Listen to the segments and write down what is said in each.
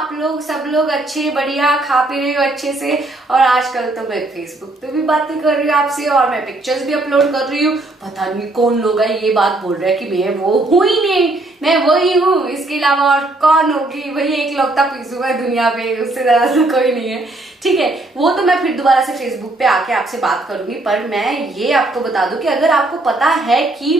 आप लोग सब लोग अच्छे, बढ़िया, खा पी रहे हो अच्छे से। और आजकल तो मैं फेसबुक पे भी बातें कर रही हूँ आपसे और मैं पिक्चर्स भी अपलोड कर रही हूँ। पता नहीं कौन लोग है, ये बात बोल रहा है कि मैं वो हूँ ही नहीं। मैं वही हूँ। इसके अलावा और कौन होगी? वही एक लौकता पीसू है दुनिया पे, उससे ज़्यादा तो कोई नहीं है। ठीक है, वो तो मैं फिर दोबारा से फेसबुक पे आके आपसे बात करूँगी, पर मैं ये आपको बता दूँ कि अगर आपको पता है कि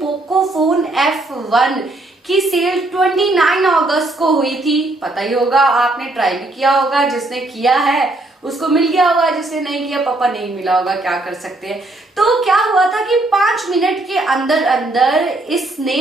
पोको फ़ोन एफ़ वन की सेल 29 अगस्त को हुई थी। पता ही होगा, आपने ट्राई भी किया होगा, जिसने किया है, उसको मिल गया होगा, जिसने नहीं किया, पापा नहीं मिला होगा, क्या कर सकते हैं? तो क्या हुआ था कि पाँच मिनट के अंदर अंदर इसने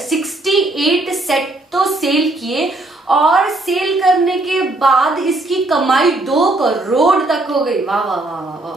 सिक्सटी एट सेट तो सेल किए, और सेल करने के बाद इसकी कमाई दो करोड़ तक हो गई। वाह वाह वाह वाह वाह।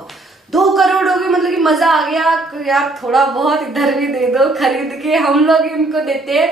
दो करोड़ हो गए मतलब कि मज़ा आ गया यार थोड़ा बहुत इधर भी दे दो, खरीद के हम लोग इनको देते हैं।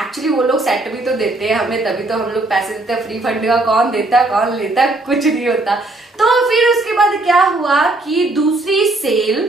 एक्चुअली वो लोग सेट भी तो देते हैं हमें, तभी तो हम लोग पैसे देते हैं। फ्री फंड का कौन देता है कौन लेता है कुछ नहीं होता। तो फिर उसके बाद क्या हुआ कि दूसरी सेल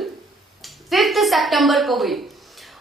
फिफ्थ सेप्टेम्बर को हुई।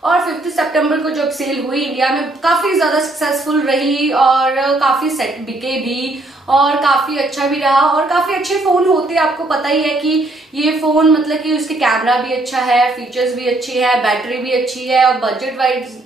और फिफ्थ सितंबर को जब सेल हुई इंडिया में, काफ़ी ज़्यादा सक्सेसफुल रही और काफ़ी सेट बिके भी और काफ़ी अच्छा भी रहा और काफ़ी अच्छे फ़ोन होते आपको पता ही है कि ये फ़ोन मतलब कि उसके कैमरा भी अच्छा है फीचर्स भी अच्छी है बैटरी भी अच्छी है और बजट वाइज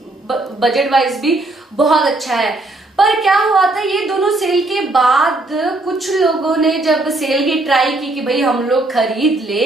बजट वाइज भी बहुत अच्छा है। पर क्या हुआ था, ये दोनों सेल के बाद कुछ लोगों ने जब सेल की ट्राई की कि भाई हम लोग खरीद ले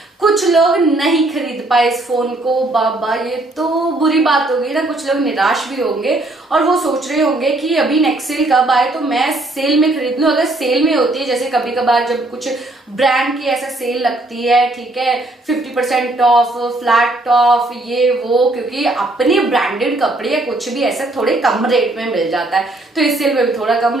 कुछ लोग नहीं खरीद पाए इस फ़ोन को। बाबा, ये तो बुरी बात होगी ना। कुछ लोग निराश भी होंगे और वो सोच रहे होंगे कि अभी नेक्स्ट सेल कब आए तो मैं सेल में खरीद। लू अगर सेल में होती है, जैसे कभी कभार जब कुछ ब्रांड की ऐसा सेल लगती है, ठीक है fifty percent off flat off ये, वो, क्योंकि अपने ब्रांडेड कपड़े या कुछ भी ऐसा थोड़े कम रेट में मिल जाता है। तो इस सेल में भी थोड़ा कम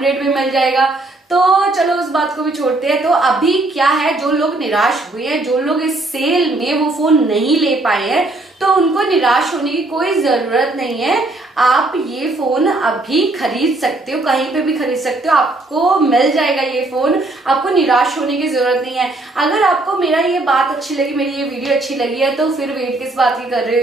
रेट में मिल जाएगा। तो चलो उस बात को भी छोड़ते हैं। तो अभी क्या है, जो लोग निराश हुए हैं, जो लोग इस सेल में वो फ़ोन नहीं ले पाए हैं तो उनको निराश होने की कोई ज़रूरत नहीं है। आप ये फ़ोन अभी खरीद सकते हो, कहीं पे भी खरीद सकते हो। आपको मिल जाएगा ये फ़ोन आपको निराश होने की ज़रूरत नहीं है। अगर आपको मेरा ये बात अच्छी लगी, मेरी ये वीडियो अच्छी लगी है तो फिर वेट किस बात की कर रहे हो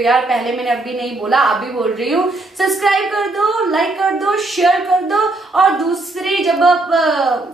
यार? पहले मैंने अभी नहीं बोला अभी बोल रही हूँ। सब्सक्राइब कर दो लाइक कर दो शेयर कर दो। और दूसरी जब आप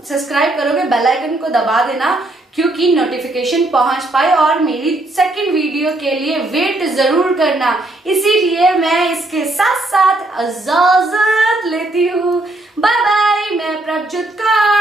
सब्सक्राइब करोगे बेलाइकन को दबा देना। क्योंकि नोटिफिकेशन पहुँच पाए और मेरी सेकंड वीडियो के लिए वेट ज़रूर करना। इसीलिए मैं इसके साथ साथ इजाज़त लेती हूँ। बाय बाय मैं प्रभजुत कौर।